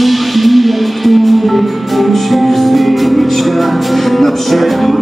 są chwile, których musisz zmienić na przekór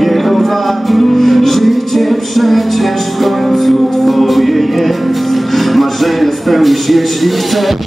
jego wad. Życie przecież w końcu twoje jest, marzenia spełnisz jeśli chcesz.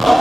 Oh,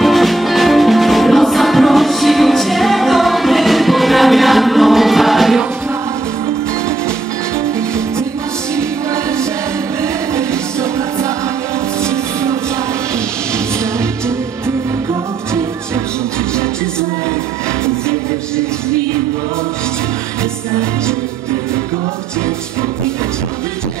Wierzyć w miłość Wystarczy tylko chcieć Powitać obycie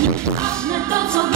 Nieważne to co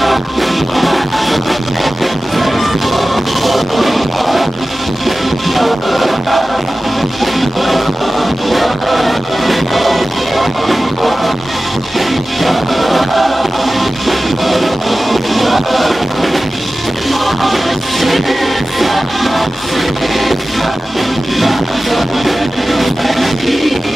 Thank you.